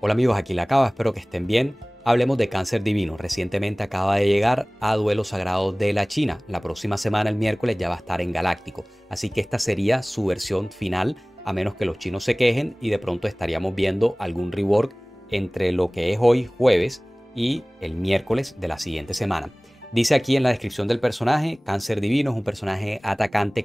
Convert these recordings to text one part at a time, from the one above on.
Hola amigos, aquí la acaba, espero que estén bien. Hablemos de cáncer divino. Recientemente acaba de llegar a Duelo Sagrado de la China. La próxima semana, el miércoles, ya va a estar en Galáctico. Así que esta sería su versión final, a menos que los chinos se quejen y de pronto estaríamos viendo algún rework entre lo que es hoy jueves y el miércoles de la siguiente semana. Dice aquí en la descripción del personaje, Cáncer Divino es un personaje atacante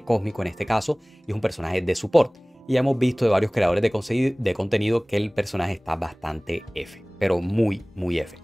cósmico en este caso y es un personaje de support y hemos visto de varios creadores de, de contenido que el personaje está bastante F, pero muy, muy F.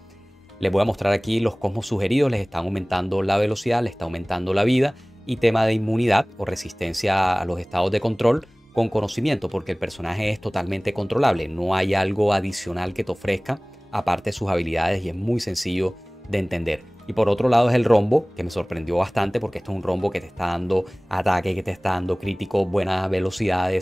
Les voy a mostrar aquí los cosmos sugeridos, les están aumentando la velocidad, les está aumentando la vida y tema de inmunidad o resistencia a los estados de control con conocimiento, porque el personaje es totalmente controlable, no hay algo adicional que te ofrezca aparte de sus habilidades y es muy sencillo de entender. Y por otro lado es el rombo, que me sorprendió bastante porque esto es un rombo que te está dando ataque, que te está dando crítico, buena velocidad de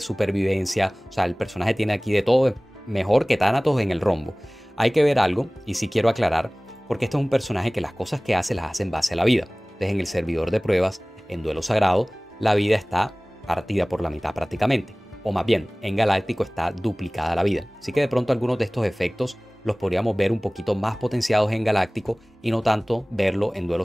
supervivencia. O sea, el personaje tiene aquí de todo, mejor que Thanatos en el rombo. Hay que ver algo, y sí quiero aclarar, porque esto es un personaje que las cosas que hace las hace en base a la vida. Entonces en el servidor de pruebas, en duelo sagrado, la vida está partida por la mitad prácticamente. O más bien, en Galáctico está duplicada la vida. Así que de pronto algunos de estos efectos los podríamos ver un poquito más potenciados en Galáctico y no tanto verlo en Duelo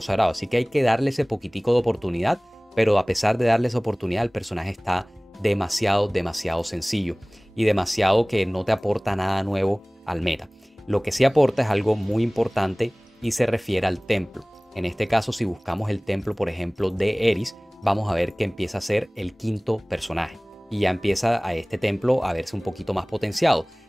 Sagrado. Así que hay que darle ese poquitico de oportunidad, pero a pesar de darle esa oportunidad, el personaje está demasiado, demasiado sencillo y demasiado que no te aporta nada nuevo al meta. Lo que sí aporta es algo muy importante y se refiere al templo. En este caso, si buscamos el templo, por ejemplo, de Eris, vamos a ver que empieza a ser el quinto personaje y ya empieza a este templo a verse un poquito más potenciado.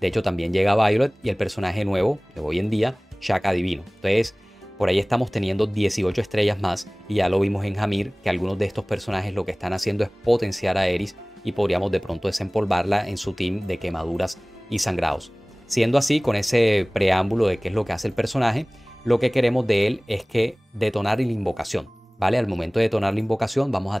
De hecho, también llega Violet y el personaje nuevo de hoy en día, Shaka Divino. Entonces, por ahí estamos teniendo 18 estrellas más y ya lo vimos en Hamir que algunos de estos personajes lo que están haciendo es potenciar a Eris y podríamos de pronto desempolvarla en su team de quemaduras y sangrados. Siendo así, con ese preámbulo de qué es lo que hace el personaje, lo que queremos de él es que detonar la invocación. ¿Vale? Al momento de detonar la invocación vamos a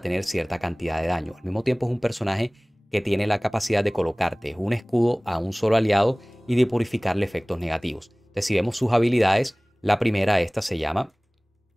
tener cierta cantidad de daño. Al mismo tiempo es un personaje que tiene la capacidad de colocarte un escudo a un solo aliado y de purificarle efectos negativos. Entonces, si vemos sus habilidades, la primera, esta se llama,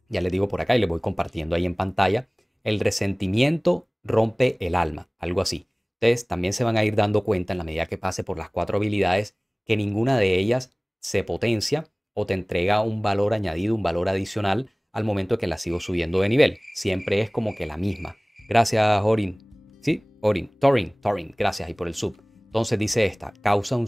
ya les digo por acá y les voy compartiendo ahí en pantalla, el resentimiento rompe el alma, algo así. Entonces, también se van a ir dando cuenta en la medida que pase por las cuatro habilidades que ninguna de ellas se potencia o te entrega un valor añadido, un valor adicional al momento que la sigo subiendo de nivel. Siempre es como que la misma. Gracias, Orin. ¿Sí? Orin, Torin, Torin, gracias ahí por el sub. Entonces dice esta, causa un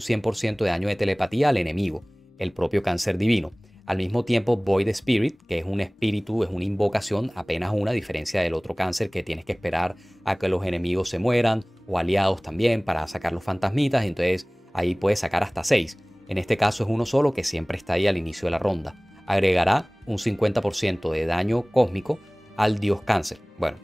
100% de daño de telepatía al enemigo, el propio cáncer divino. Al mismo tiempo, Void Spirit, que es un espíritu, es una invocación, apenas una, diferencia del otro cáncer que tienes que esperar a que los enemigos se mueran, o aliados también para sacar los fantasmitas, entonces ahí puedes sacar hasta 6. En este caso es uno solo que siempre está ahí al inicio de la ronda. Agregará un 50% de daño cósmico al dios cáncer. Bueno,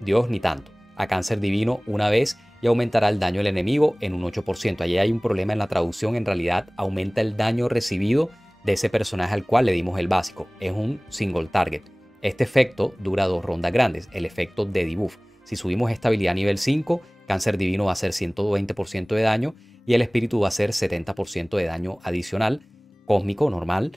dios ni tanto a cáncer divino una vez y aumentará el daño del enemigo en un 8%. Allí hay un problema en la traducción, en realidad aumenta el daño recibido de ese personaje al cual le dimos el básico. Es un single target. Este efecto dura dos rondas grandes, el efecto de debuff. Si subimos estabilidad a nivel 5, cáncer divino va a ser 120% de daño y el espíritu va a ser 70% de daño adicional, cósmico, normal,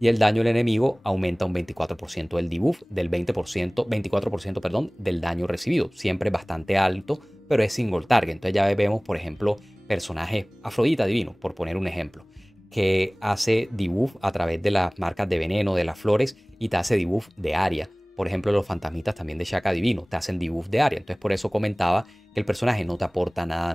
y el daño del enemigo aumenta un 24% del debuff, del 20%, 24% perdón, del daño recibido. Siempre bastante alto, pero es single target. Entonces ya vemos, por ejemplo, personaje Afrodita Divino, por poner un ejemplo, que hace debuff a través de las marcas de veneno, de las flores, y te hace debuff de área. Por ejemplo, los fantasmitas también de Shaka Divino te hacen debuff de área. Entonces por eso comentaba que el personaje no te aporta nada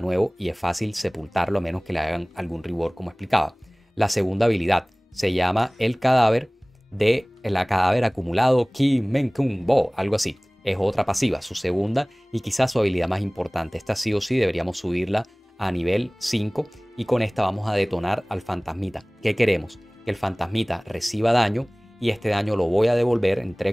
nuevo y es fácil sepultarlo a menos que le hagan algún reward como explicaba. La segunda habilidad, se llama El cadáver de la cadáver acumulado Ki Menkun Bo, algo así. Es otra pasiva, su segunda y quizás su habilidad más importante. Esta sí o sí deberíamos subirla a nivel 5 y con esta vamos a detonar al fantasmita. ¿Qué queremos? Que el fantasmita reciba daño y este daño lo voy a devolver, entre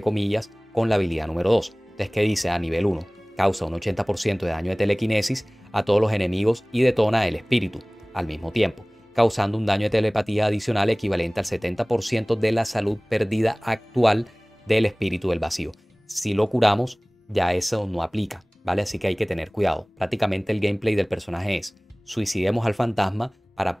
comillas, con la habilidad número 2. Entonces, ¿qué dice? A nivel 1, causa un 80% de daño de telequinesis a todos los enemigos y detona el espíritu al mismo tiempo causando un daño de telepatía adicional equivalente al 70% de la salud perdida actual del espíritu del vacío. Si lo curamos, ya eso no aplica, ¿vale? Así que hay que tener cuidado. Prácticamente el gameplay del personaje es suicidemos al fantasma para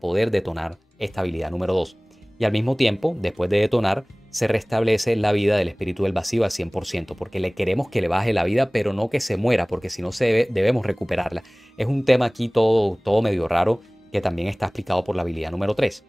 poder detonar esta habilidad número 2. Y al mismo tiempo, después de detonar, se restablece la vida del espíritu del vacío al 100%, porque le queremos que le baje la vida, pero no que se muera, porque si no se debe, debemos recuperarla. Es un tema aquí todo, todo medio raro que también está explicado por la habilidad número 3.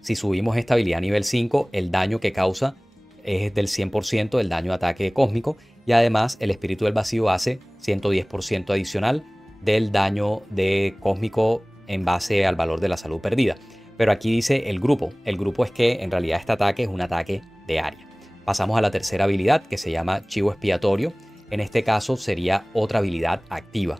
Si subimos esta habilidad a nivel 5, el daño que causa es del 100% del daño de ataque cósmico y además el espíritu del vacío hace 110% adicional del daño de cósmico en base al valor de la salud perdida. Pero aquí dice el grupo. El grupo es que en realidad este ataque es un ataque de área. Pasamos a la tercera habilidad que se llama Chivo Expiatorio. En este caso sería otra habilidad activa.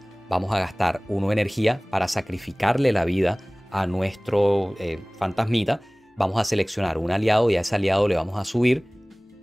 Vamos a gastar uno energía para sacrificarle la vida a nuestro eh, fantasmita. Vamos a seleccionar un aliado y a ese aliado le vamos a subir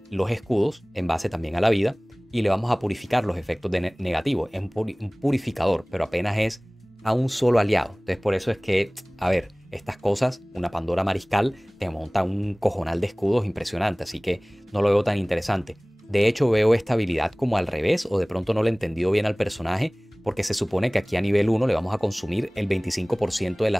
los escudos en base también a la vida y le vamos a purificar los efectos negativos. Es un purificador, pero apenas es a un solo aliado. Entonces por eso es que, a ver, estas cosas, una Pandora Mariscal te monta un cojonal de escudos impresionante, así que no lo veo tan interesante. De hecho, veo esta habilidad como al revés, o de pronto no le he entendido bien al personaje, porque se supone que aquí a nivel 1 le vamos a consumir el 25% de la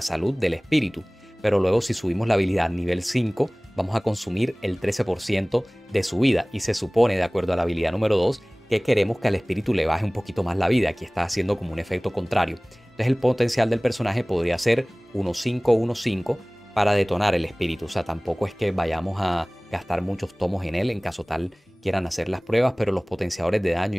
salud del espíritu, pero luego si subimos la habilidad nivel 5, vamos a consumir el 13% de su vida, y se supone, de acuerdo a la habilidad número 2, que queremos que al espíritu le baje un poquito más la vida. Aquí está haciendo como un efecto contrario. Entonces el potencial del personaje podría ser 1-5, 1-5 para detonar el espíritu. O sea, tampoco es que vayamos a gastar muchos tomos en él en caso tal quieran hacer las pruebas, pero los potenciadores de daño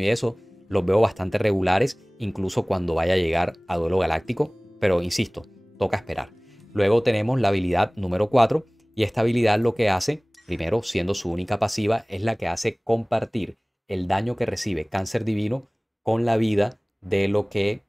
y eso los veo bastante regulares, incluso cuando vaya a llegar a duelo galáctico. Pero insisto, toca esperar. Luego tenemos la habilidad número 4 y esta habilidad lo que hace, primero siendo su única pasiva, es la que hace compartir el daño que recibe cáncer divino con la vida de lo que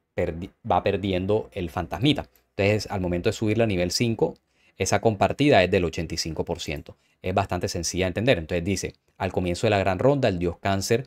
va perdiendo el fantasmita. Entonces, al momento de subirla a nivel 5, esa compartida es del 85%. Es bastante sencilla de entender. Entonces dice, al comienzo de la gran ronda, el dios cáncer,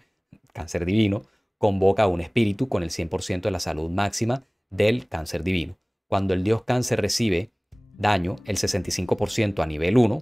cáncer divino, convoca a un espíritu con el 100% de la salud máxima del cáncer divino. Cuando el dios cáncer recibe daño, el 65% a nivel 1,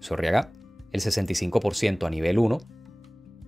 Sorriaga, el 65% a nivel 1,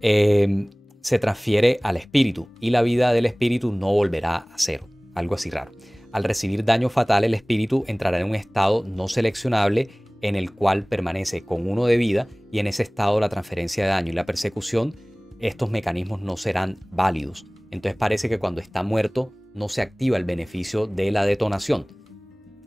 Em, se transfiere al espíritu y la vida del espíritu no volverá a cero. Algo así raro. Al recibir daño fatal, el espíritu entrará en un estado no seleccionable en el cual permanece con uno de vida y en ese estado la transferencia de daño y la persecución, estos mecanismos no serán válidos. Entonces parece que cuando está muerto no se activa el beneficio de la detonación.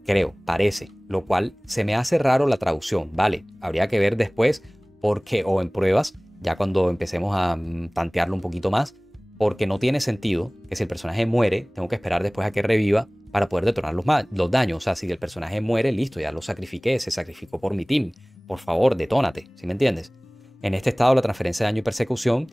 Creo, parece, lo cual se me hace raro la traducción, ¿vale? Habría que ver después porque o en pruebas ya cuando empecemos a mm, tantearlo un poquito más, porque no tiene sentido que si el personaje muere, tengo que esperar después a que reviva para poder detonar los, daños. O sea, si el personaje muere, listo, ya lo sacrifiqué, se sacrificó por mi team. Por favor, detónate, ¿sí me entiendes? En este estado, la transferencia de daño y persecución,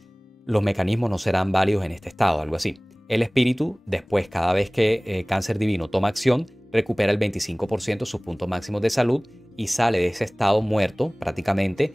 los mecanismos no serán válidos en este estado, algo así. El espíritu, después, cada vez que eh, Cáncer Divino toma acción, recupera el 25% de sus puntos máximos de salud y sale de ese estado muerto prácticamente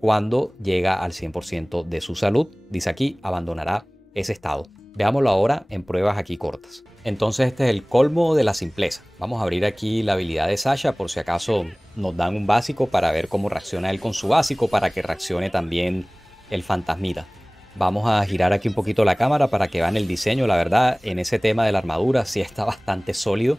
cuando llega al 100% de su salud. Dice aquí, abandonará ese estado. Veámoslo ahora en pruebas aquí cortas. Entonces este es el colmo de la simpleza. Vamos a abrir aquí la habilidad de Sasha por si acaso nos dan un básico para ver cómo reacciona él con su básico para que reaccione también el fantasmita. Vamos a girar aquí un poquito la cámara para que vean el diseño. La verdad, en ese tema de la armadura sí está bastante sólido.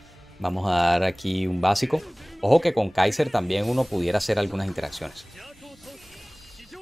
Vamos a dar aquí un básico. Ojo que con Kaiser también uno pudiera hacer algunas interacciones.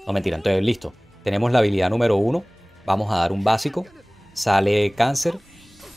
No mentira, entonces listo. Tenemos la habilidad número uno. Vamos a dar un básico. Sale cáncer.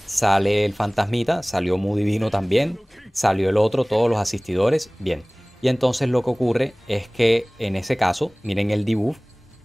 Sale el fantasmita. Salió muy divino también. Salió el otro, todos los asistidores. Bien. Y entonces lo que ocurre es que en ese caso, miren el debuff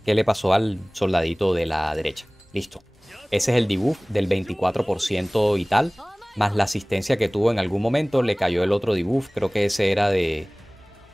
que le pasó al soldadito de la derecha. Listo. Ese es el debuff del 24% y tal. Más la asistencia que tuvo en algún momento. Le cayó el otro debuff. Creo que ese era de...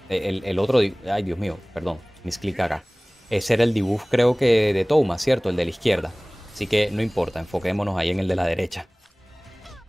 El, el otro... Ay, Dios mío. Perdón. Mis clic acá. Ese era el dibujo creo que de Touma, ¿cierto? El de la izquierda. Así que no importa, enfoquémonos ahí en el de la derecha.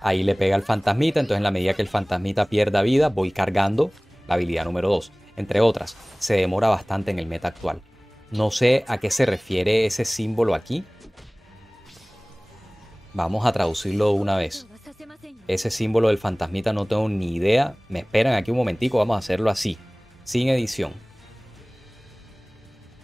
Ahí le pega el fantasmita, entonces en la medida que el fantasmita pierda vida, voy cargando la habilidad número 2. Entre otras, se demora bastante en el meta actual. No sé a qué se refiere ese símbolo aquí. Vamos a traducirlo una vez. Ese símbolo del fantasmita no tengo ni idea. Me esperan aquí un momentico, vamos a hacerlo así. Sin edición.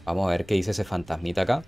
Vamos a ver qué dice ese fantasmita acá.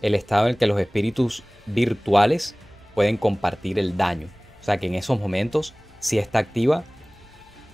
El estado en el que los espíritus virtuales pueden compartir el daño. O sea que en esos momentos, si está activa,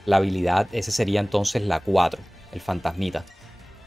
la habilidad, ese sería entonces la 4, el fantasmita.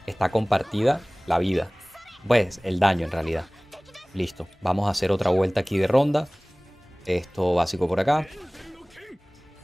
Está compartida la vida. Pues el daño en realidad. Listo. Vamos a hacer otra vuelta aquí de ronda. Esto básico por acá.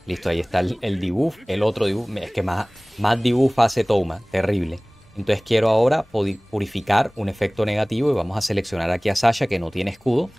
Listo, ahí está el, el debuff. El otro debuff. Es que más, más debuff hace Toma. Terrible. Entonces quiero ahora purificar un efecto negativo y vamos a seleccionar aquí a Sasha que no tiene escudo.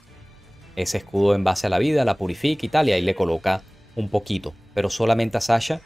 Ese escudo en base a la vida la purifica y tal y ahí le coloca un poquito. Pero solamente a Sasha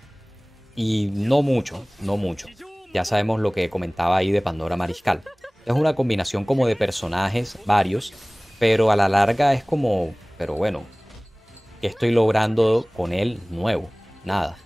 y no mucho, no mucho. Ya sabemos lo que comentaba ahí de Pandora Mariscal. Es una combinación como de personajes, varios, pero a la larga es como, pero bueno, ¿qué estoy logrando con él nuevo? Nada.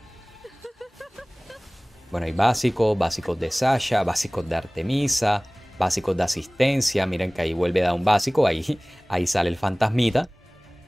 Bueno, hay básicos, básicos de Sasha, básicos de Artemisa, básicos de asistencia. Miren que ahí vuelve a dar un básico, ahí, ahí sale el fantasmita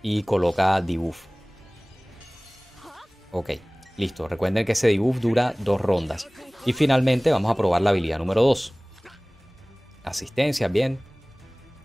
y coloca debuff. Ok, listo. Recuerden que ese debuff dura dos rondas. Y finalmente vamos a probar la habilidad número 2. Asistencia, bien.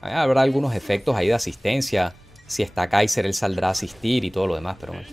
Habrá algunos efectos ahí de asistencia. Si está Kaiser, él saldrá a asistir y todo lo demás, pero bueno.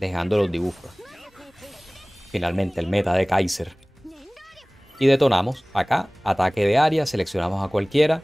Dejando los dibujos. Finalmente el meta de Kaiser. Y detonamos acá, ataque de área, seleccionamos a cualquiera,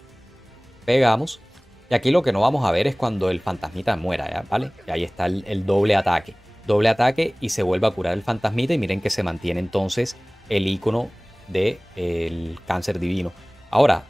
pegamos. Y aquí lo que no vamos a ver es cuando el fantasmita muera. ¿vale? Y ahí está el, doble ataque. Doble ataque y se vuelve a curar el fantasmita y miren que se mantiene entonces el icono del el cáncer divino. Ahora,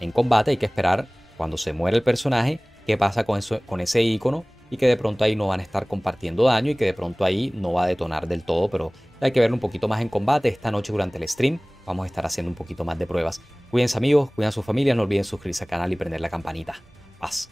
en combate hay que esperar cuando se muere el personaje qué pasa con, eso, con ese icono y que de pronto ahí no van a estar compartiendo daño y que de pronto ahí no va a detonar del todo, pero hay que verlo un poquito más en combate esta noche durante el stream. Vamos a estar haciendo un poquito más de pruebas. Cuídense amigos, cuiden a su familia, no olviden suscribirse al canal y prender la campanita. Paz.